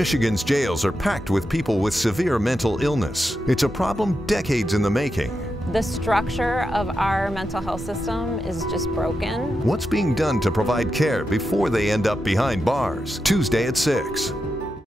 Michigan's jails are packed with people with severe mental illness. It's a problem decades in the making. The structure of our mental health system is just broken. What's being done to provide care before they end up behind bars? Tuesday at 6.